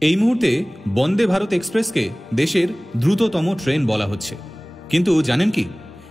এই মুহূর্তে বন্দে ভারত এক্সপ্রেসকে দেশের দ্রুততম ট্রেন বলা হচ্ছে। কিন্তু জানেন কি?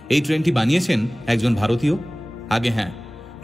এই ট্রেনটি বানিয়েছেন একজন ভারতীয়? আগে হ্যাঁ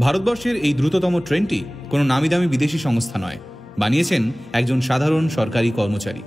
ভারতবর্ষের এই দ্রুততম ট্রেনটি কোনো নামি দামি বিদেশি সংস্থা নয়। বানিয়েছেন একজন সাধারণ সরকারি কর্মচারী।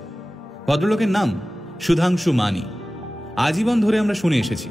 ভদ্রলোকের নাম সুধাংশু মানি। আজীবন ধরে আমরা শুনে এসেছি,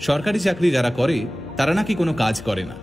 সরকারি চাকরি যারা করে, তারা নাকি কোনো কাজ করে না।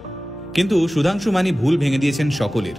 কিন্তু সুধাংশু মানি ভুল ভেঙে দিয়েছেন সকলের।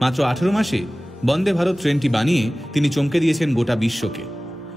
মাত্র আঠেরো মাসে বন্দে ভারত ট্রেনটি বানিয়ে তিনি চমকে দিয়েছেন গোটা বিশ্বকে।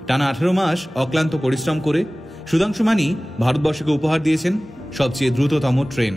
টানা আঠেরো মাস অক্লান্ত পরিশ্রম করে সুধাংশু মানি ভারতবর্ষকে উপহার দিয়েছেন সবচেয়ে দ্রুততম ট্রেন।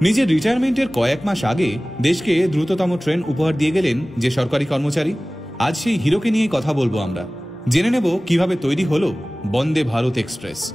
নিজের রিটায়ারমেন্টের কয়েক মাস আগে দেশকে দ্রুততম ট্রেন উপহার দিয়ে গেলেন যে সরকারি কর্মচারী। আজ সেই হিরোকে নিয়ে কথা বলব আমরা। জেনে নেব কীভাবে তৈরি হলো বন্দে ভারত এক্সপ্রেস।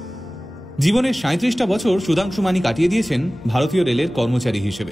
জীবনের সাঁত্রিশটা বছর সুধাংশু মানি কাটিয়ে দিয়েছেন ভারতীয় রেলের কর্মচারী হিসেবে।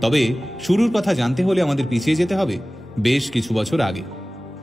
তবে শুরুর কথা জানতে হলে আমাদের পিছিয়ে যেতে হবে। বেশ কিছু বছর আগে।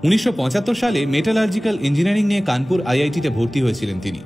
উনিশশো পঁচাত্তর সালে মেটালার্জিক্যাল ইঞ্জিনিয়ারিং নিয়ে কানপুর আইআইটিতে ভর্তি হয়েছিলেন তিনি।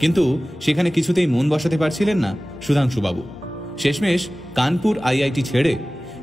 কিন্তু সেখানে কিছুতেই মন বসাতে পারছিলেন না সুধাংশুবাবু শেষমেশ কানপুর আইআইটি ছেড়ে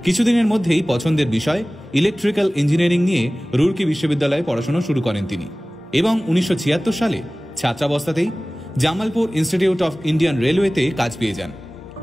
কিছুদিনের মধ্যেই পছন্দের বিষয় ইলেকট্রিক্যাল ইঞ্জিনিয়ারিং নিয়ে রুরকি বিশ্ববিদ্যালয়ে পড়াশোনা শুরু করেন তিনি। এবং উনিশশো ছিয়াত্তর সালে ছাত্রাবস্থাতেই জামালপুর ইনস্টিটিউট অফ ইন্ডিয়ান রেলওয়েতে কাজ পেয়ে যান।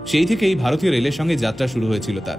সেই থেকেই ভারতীয় রেলের সঙ্গে যাত্রা শুরু হয়েছিল তার।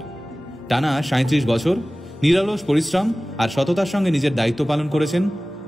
টানা সাঁত্রিশ বছর নিরলস পরিশ্রম আর সততার সঙ্গে নিজের দায়িত্ব পালন করেছেন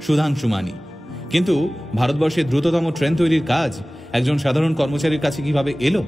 সুধাংশু মানি। কিন্তু ভারতবর্ষের দ্রুততম ট্রেন তৈরির কাজ একজন সাধারণ কর্মচারীর কাছে কীভাবে এলো,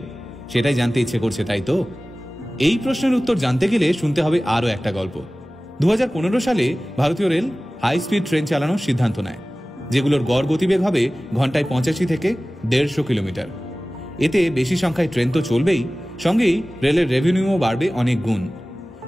সেটাই জানতে ইচ্ছে করছে, তাই তো? এই প্রশ্নের উত্তর জানতে গেলে শুনতে হবে আরও একটা গল্প। দু হাজার পনেরো সালে ভারতীয় রেল হাই স্পিড ট্রেন চালানোর সিদ্ধান্ত নেয়, যেগুলোর গড় গতিবেগ হবে ঘন্টায় পঁচাশি থেকে দেড়শো কিলোমিটার। এতে বেশি সংখ্যায় ট্রেন তো চলবেই, সঙ্গেই রেলের রেভিনিউও বাড়বে অনেক গুণ।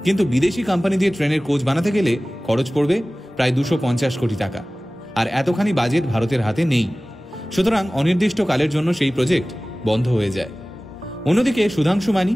কিন্তু বিদেশি কোম্পানি দিয়ে ট্রেনের কোচ বানাতে গেলে খরচ পড়বে প্রায় দুশো পঞ্চাশ কোটি টাকা। আর এতখানি বাজেট ভারতের হাতে নেই। সুতরাং অনির্দিষ্টকালের জন্য সেই প্রজেক্ট বন্ধ হয়ে যায়। অন্যদিকে সুধাংশু মানি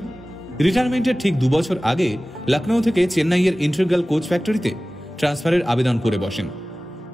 রিটায়ারমেন্টের ঠিক দুবছর আগে লখনৌ থেকে চেন্নাইয়ের ইন্টারগ্রাল কোচ ফ্যাক্টরিতে ট্রান্সফারের আবেদন করে বসেন।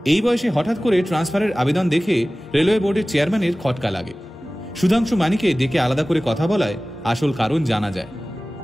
এই বয়সে হঠাৎ করে ট্রান্সফারের আবেদন দেখে রেলওয়ে বোর্ডের চেয়ারম্যানের খটকা লাগে। সুধাংশু মানিকে ডেকে আলাদা করে কথা বলায় আসল কারণ জানা যায়।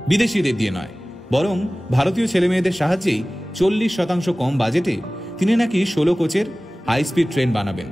বিদেশিদের দিয়ে নয়। বরং ভারতীয় ছেলেমেয়েদের সাহায্যেই চল্লিশ শতাংশ কম বাজেটে তিনি নাকি ষোলো কোচের হাই স্পিড ট্রেন বানাবেন,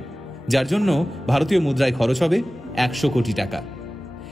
যার জন্য ভারতীয় মুদ্রায় খরচ হবে একশো কোটি টাকা।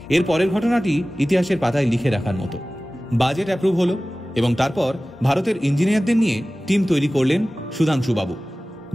এর পরের ঘটনাটি ইতিহাসের পাতায় লিখে রাখার মতো। বাজেট অ্যাপ্রুভ হলো এবং তারপর ভারতের ইঞ্জিনিয়ারদের নিয়ে টিম তৈরি করলেন সুধাংশুবাবু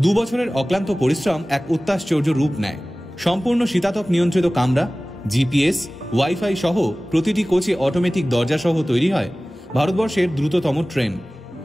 দু বছরের অক্লান্ত পরিশ্রম এক উত্তাশ্চর্য রূপ নেয়। সম্পূর্ণ শীতাতপ নিয়ন্ত্রিত কামরা, জিপিএস, ওয়াইফাই সহ প্রতিটি কোচে অটোমেটিক দরজা সহ তৈরি হয় ভারতবর্ষের দ্রুততম ট্রেন।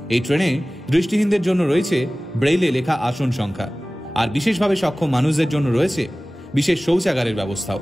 এই ট্রেনে দৃষ্টিহীনদের জন্য রয়েছে ব্রেইলে লেখা আসন সংখ্যা। আর বিশেষভাবে সক্ষম মানুষদের জন্য রয়েছে বিশেষ শৌচাগারের ব্যবস্থাও।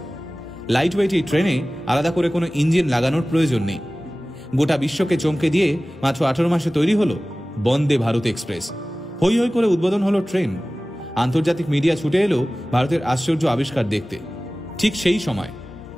লাইট ওয়েট এই ট্রেনে আলাদা করে কোনো ইঞ্জিন লাগানোর প্রয়োজন নেই। গোটা বিশ্বকে চমকে দিয়ে মাত্র আঠারো মাসে তৈরি হলো বন্দে ভারত এক্সপ্রেস। হই হই করে উদ্বোধন হলো ট্রেন। আন্তর্জাতিক মিডিয়া ছুটে এলো ভারতের আশ্চর্য আবিষ্কার দেখতে। ঠিক সেই সময়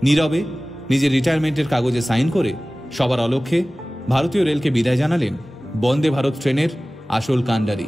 নীরবে নিজের রিটায়ারমেন্টের কাগজে সাইন করে সবার অলক্ষ্যে ভারতীয় রেলকে বিদায় জানালেন বন্দে ভারত ট্রেনের আসল কাণ্ডারি।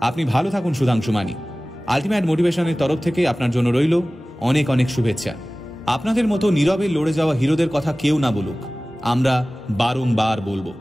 আপনি ভালো থাকুন সুধাংশু মানি। আলটিমেট মোটিভেশনের তরফ থেকে আপনার জন্য রইল অনেক অনেক শুভেচ্ছা। আপনাদের মতো নীরবে লড়ে যাওয়া হিরোদের কথা কেউ না বলুক। আমরা বারংবার বলব।